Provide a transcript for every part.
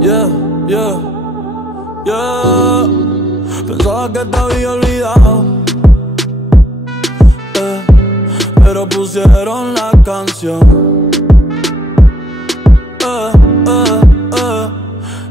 Yeah, yeah. Pensaba que te había olvidado. Eh, pero pusieron la canción. Eh, eh,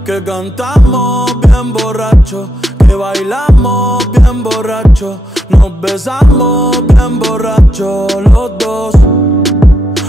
que cantamos bien borracho, que bailamos bien borracho, nos besamos bien borracho los dos.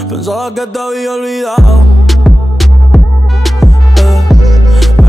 Pensaba que te había olvidado.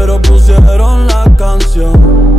Pero pusieron la canción.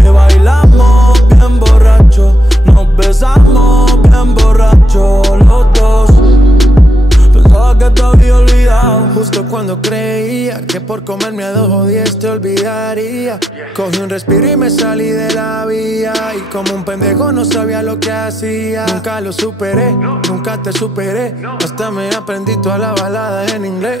Cuando creía que por comerme a dos o diez te olvidaría. Cogí un respiro y me salí de la vía. Y como un pendejo no sabía lo que hacía. Nunca lo superé, nunca te superé. Hasta me aprendí toda la balada en inglés.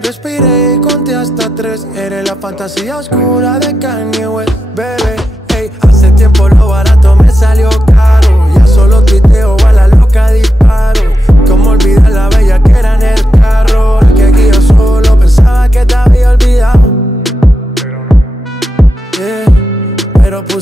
Respiré y conté hasta tres. Eres la fantasía oscura de Kanye West, bebé. Hey, hace tiempo lo barato me salió caro. Ya solo tuiteo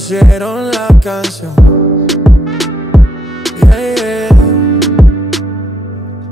pusieron la canción.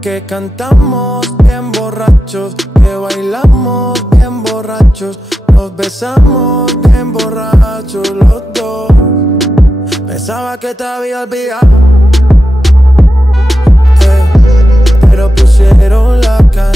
Que cantamos bien borrachos, que bailamos bien borrachos, nos besamos bien borrachos los dos. Pensaba que te había olvidado. Yeah, pero pusieron la canción.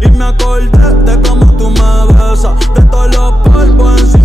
Y me acordé de cómo tú me besas, de todos los polvos encima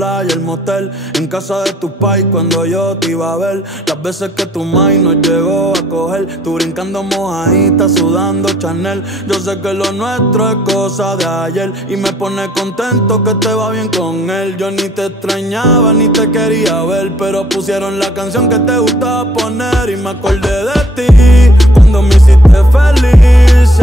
playa, el motel, en casa de tu pai cuando yo te iba a ver, las veces que tu mai nos llegó a coger, tú brincando mojadita, sudando Chanel, yo sé que lo nuestro es cosa de ayer y me pone contento que te va bien con él, yo ni te extrañaba ni te quería ver, pero pusieron la canción que te gustaba poner y me acordé de ti. Cuando me hiciste feliz, se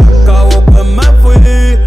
acabó pues me fui,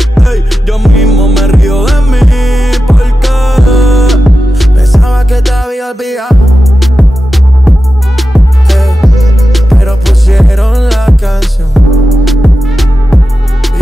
pusieron la canción.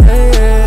Yeah, yeah.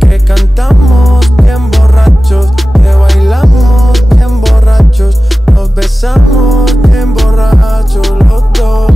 Que cantamos bien borrachos, que bailamos bien borrachos, nos besamos bien borrachos los dos.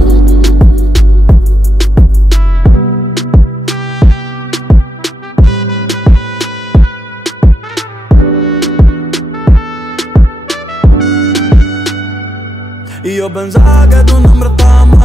Y yo pensaba que tu nombre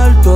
estaba